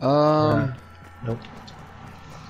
Um, Nope.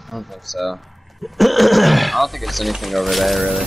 I don't think so. I don't think it's anything over there, really.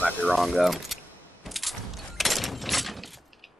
Might be wrong, though.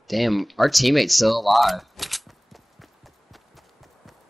Damn, our teammate's still alive.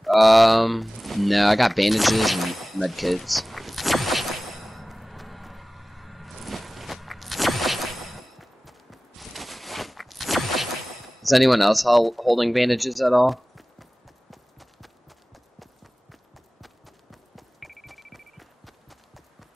Um, no, I got bandages and med kits. Is anyone else holding bandages at all?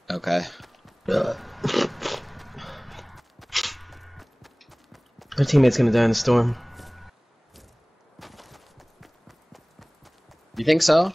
Okay. Our teammate's gonna die in the storm. You think so?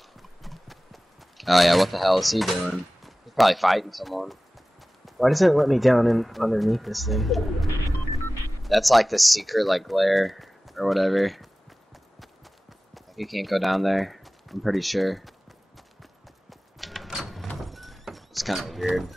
Oh yeah, what the hell is he doing? He's probably fighting someone. Why doesn't it let me down in underneath this thing? That's like the secret like lair or whatever. Like you can't go down there. I'm pretty sure. It's kind of weird.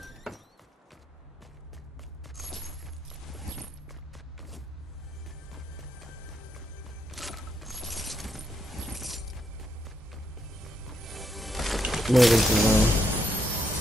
Moving's alone.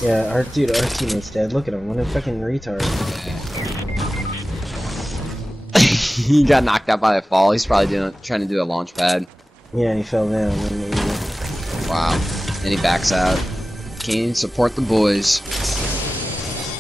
Yeah, our dude, our teammate's dead. Look at him, what a fucking retard. he got knocked out by a fall. He's probably doing trying to do a launch pad. Yeah, and he fell down. He, Wow. And he backs out. Keen, support the boys.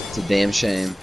It's a damn shame.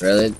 Really?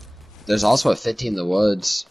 There's also a 50 in the woods.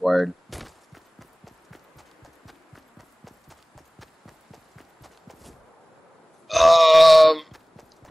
Word.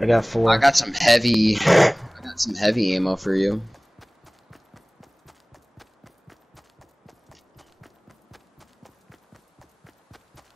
I got four. I got some heavy. I got some heavy ammo for you.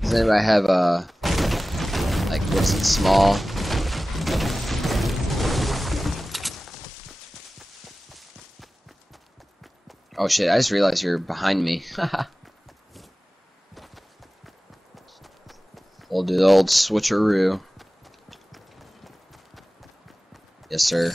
Does anybody have a like what's it small? Oh shit! I just realized you're behind me. we'll do the old switcheroo. Yes, sir.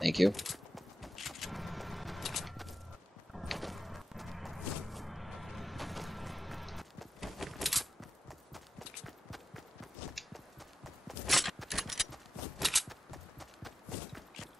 Thank you.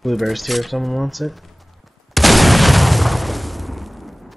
Blue burst here if someone wants it.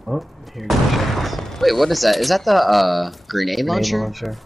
Oh, here you go. Wait, what is that? Is that the uh, grenade, Grenade launcher? launcher.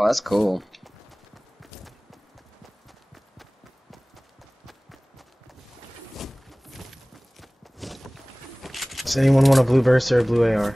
Oh, that's cool. Does anyone want a blue burst or a blue AR?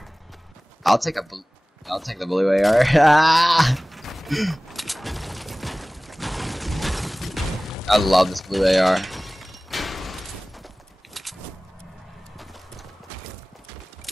I'll take a bl I'll take the blue AR. Ah! I love this blue AR.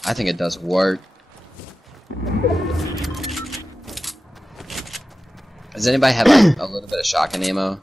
I think it does work. Does anybody have like, a little bit of shotgun ammo?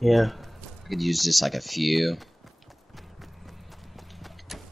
Yeah. I could use just like a few.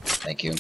Thank you.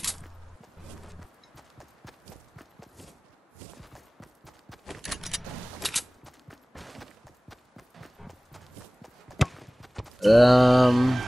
Um.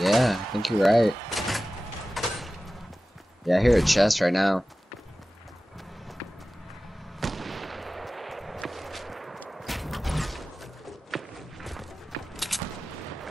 Yeah, I think you're right. Yeah, I hear a chest right now.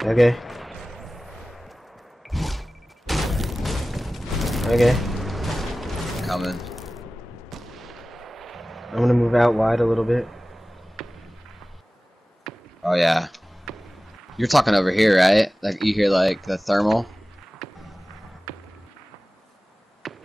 Okay. Okay. Coming. I'm gonna move out wide a little bit. Oh yeah. You're talking over here, right? Like you hear like the thermal.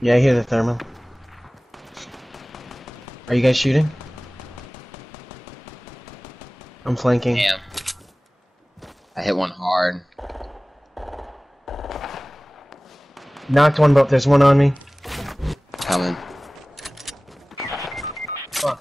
Yeah, I hear the thermal. Are you guys shooting? I'm flanking. Damn. I hit one hard. Knocked one, but there's one on me. Coming. Fuck.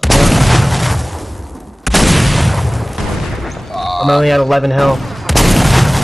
I'm only at 11 health.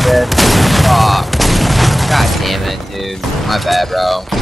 Dead. fuck. God damn it, dude. My bad, bro.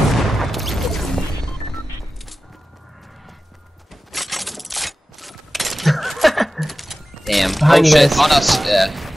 Damn. Behind oh you shit, guys. on us. Yeah.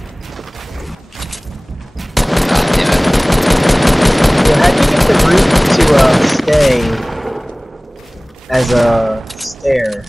Stay as a stair.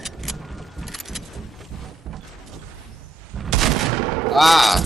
Ah!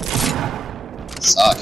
Suck.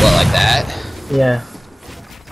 What, like that? Yeah.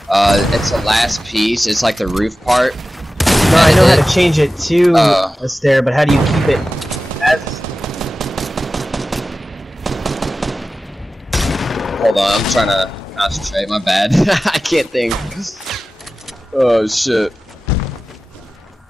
Uh, it's the last piece. It's like the roof part. No, I know how to change it to Uh. a stair, but how do you keep it Hold on, I'm trying to concentrate. My bad. I can't think. Oh shit.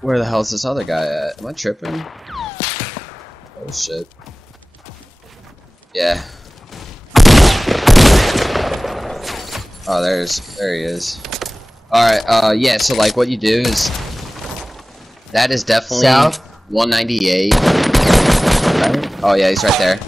Where the hell is this other guy at? Am I tripping? Oh shit. Yeah. Oh, there's there he is. All right. Uh, yeah. So like, what you do is that is definitely South? 198. Right? Oh yeah, he's right there.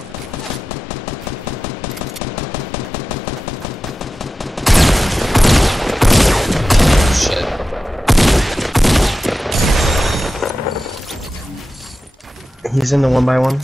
Shit. He's in the one by one.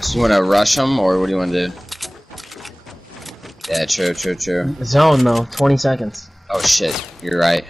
So you want to rush him, or what do you want to do? Yeah, true, true, true. Zone though, 20 seconds. Oh shit, you're right.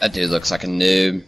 That dude looks like a noob.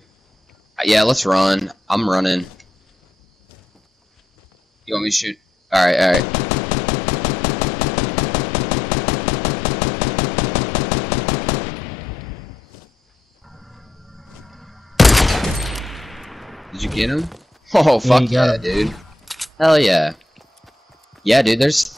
Uh, Yeah, let's run. I'm running. You want me to shoot? Alright, alright. Did you get him? Oh, fuck yeah, him. dude. Hell yeah. Yeah, dude, there's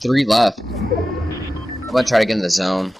three left. I'm gonna try to get in the zone.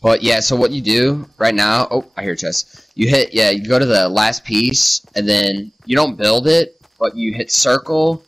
But yeah, so what you do right now, oh, I hear chest. You hit, yeah, you go to the last piece, and then you don't build it, but you hit circle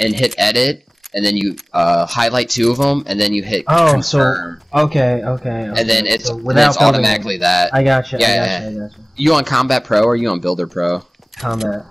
and hit edit, and then you uh, highlight two of them, and then you hit Oh, so- confirm, Okay, okay. and then it's, So then it's automatically that. I gotcha. Yeah, I yeah, gotcha. I gotcha. You on Combat Pro or you on Builder Pro? Combat.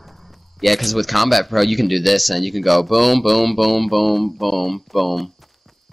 Yeah, because with Combat Pro, you can do this, and you can go boom, boom, boom, boom, boom, boom.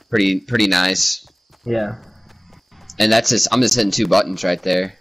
Pretty, pretty nice. Yeah. And that's just, I'm just hitting two buttons right there.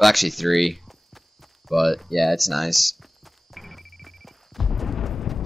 Well, actually three. But, yeah, it's nice.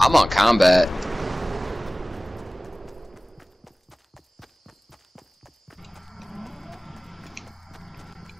I'm on combat.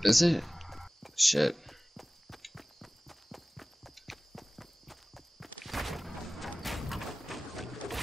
Is it? Shit.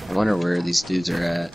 I wonder where these dudes are at.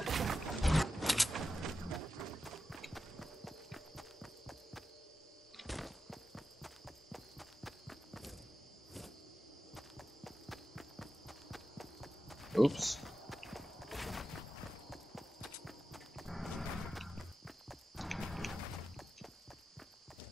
Oops.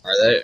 Are they?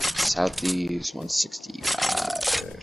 Southeast 165.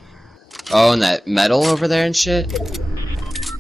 Oh, and that metal over there and shit?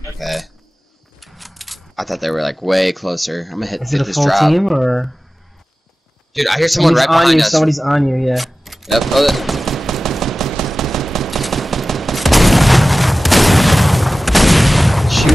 Okay. I thought they were like way closer. I'm gonna hit, Is hit it a this full drop. team or? Dude, I hear someone Somebody's right on behind you. us. Somebody's on you. Yeah. Yep. Oh, Shoot.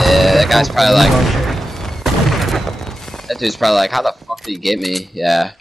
yeah, that guy's oh, probably like. That dude's probably like, how the fuck did you get me? Yeah.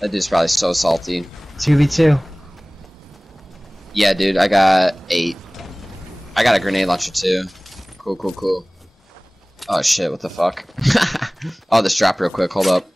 That dude's probably so salty. Two v two. Yeah, dude, I got eight. I got a grenade launcher too. Cool, cool, cool. Oh shit, what the fuck? oh, this drop real quick, hold up.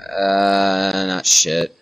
Uh, not shit.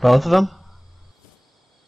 Both of them.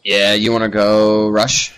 Yeah, you wanna go rush?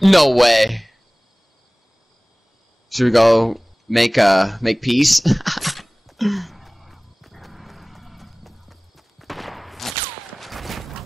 No way. Should we go make uh make peace?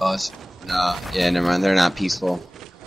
Us? No. Yeah, never mind. They're not peaceful.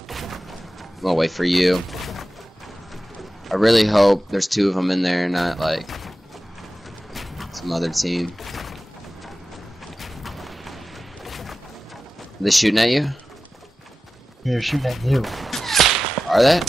I'm gonna wait for you. I really hope there's two of them in there, not like some other team. They shooting at you? They're shooting at you. Are they?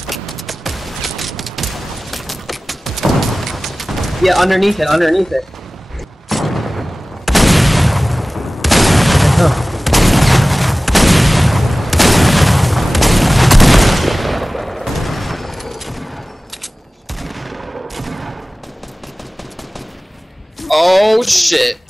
Yeah, underneath it, underneath it. Oh shit.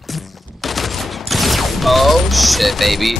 Oh shit, baby.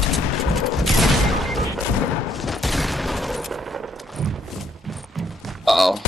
Oh.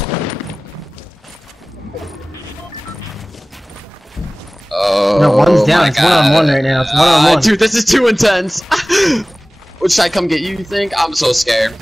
Oh. No, one's down. It's one on one right now. It's one on Ah, one. Dude, this is too intense. Which should I come get you, you think? I'm so scared.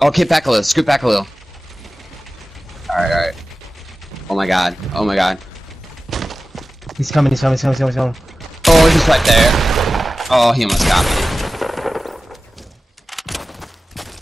Oh, Okay, back a little. Scoot back a little. Alright, alright. Oh my god. Oh my god. He's coming. He's coming. He's coming. He's coming. He's coming. Oh, he's right there. Oh, he almost got me.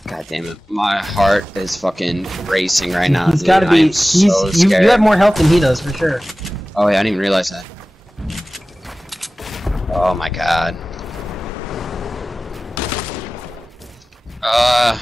God damn it. My heart is fucking racing right now. he's dude. got to I be. He's. so you, scared. you have more health than he does for sure. Oh, yeah, I didn't even realize that. Oh my god. Uh.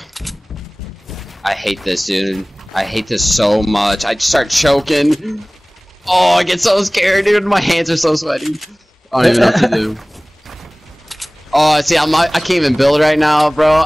I hate this, dude. I hate this so much. I just start choking. Oh, I get so scared, dude. My hands are so sweaty. I don't even know what to do. Oh, see, I'm not, I can't even build right now, bro.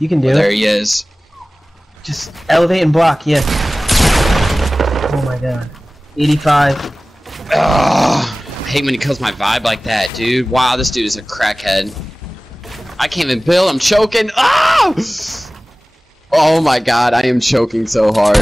You can do there it. he is. Just elevate and block. Yeah. Oh my god. 85. Ugh, I hate when he kills my vibe like that, dude. Wow, this dude is a crackhead. I can't even build. I'm choking. Ah! Oh my god, I am choking so hard.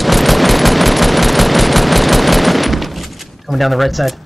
Coming down the right side.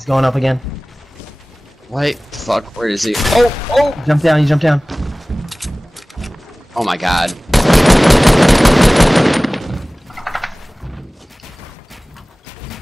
He's going up again. What? The fuck, where is he? Oh, oh! Jump down. You jump down. Oh my god.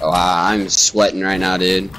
Oh, wow, I'm sweating right now, dude.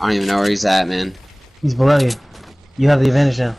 I don't even know where he's at, man. He's below you. You have the advantage now.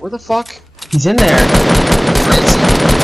Where the fuck? He's in there.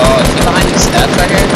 Where is he? Oh, is he behind these steps right here?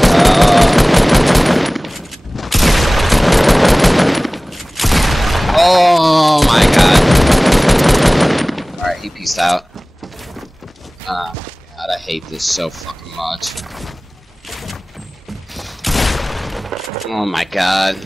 Oh. Oh my god. Alright, he peaced out. Oh my god, I hate this so fucking much. Oh my god.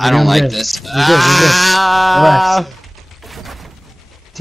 I don't like this. You're good, you're good. Ah!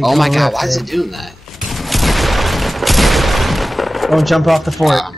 Oh my god, why is it doing that? Don't jump off the fort. Wow.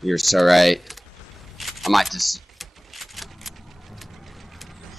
You're so right. I might just.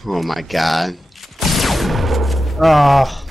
Oh my god. Oh.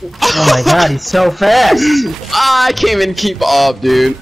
Oh my god, he's so fast! Ah, I can't even keep up, dude.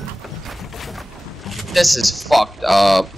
This is fucked up.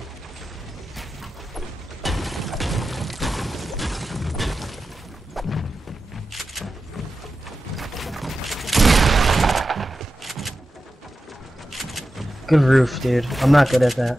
Good roof, dude. I'm not good at that.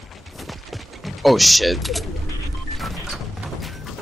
Oh shit.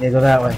Yeah, go that way.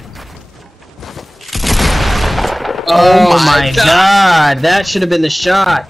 Oh, oh my god. That should have been the shot!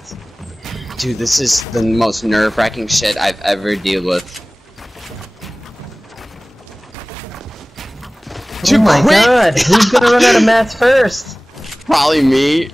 Dude, this is the most nerve-wracking shit I've ever dealt with. oh my quit! god! Who's gonna run out of mats first? Probably me.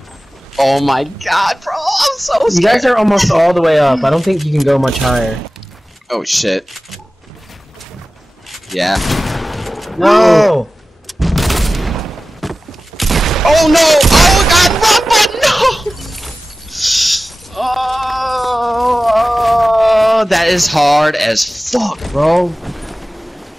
Oh my god, bro, I'm so scared. You guys are almost all the way up. I don't think you can go much higher. Oh shit. Yeah. No! Oh no! Oh god, run button! No! Oh, that is hard as fuck, bro.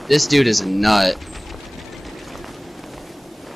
This dude is a nut.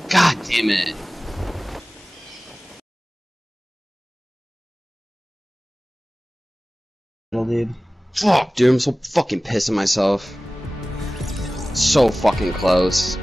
God damn it. Dude. Fuck, dude, I'm so fucking pissing myself. So fucking close.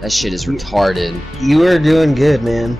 That shit is retarded. You are doing good, man.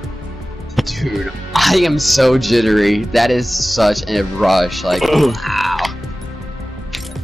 Dude, I am so jittery. That is such a rush. Like, wow.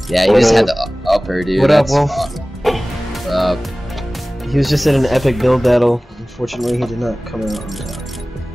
Yeah, you just had up? the upper, dude. What up, That's Wolf? What up? He was just in an epic build battle. Unfortunately, he did not come out on top.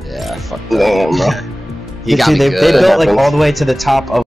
Yeah, I fucked Damn, up. bro. He got Dude, me they, good. they built like all the way to the top of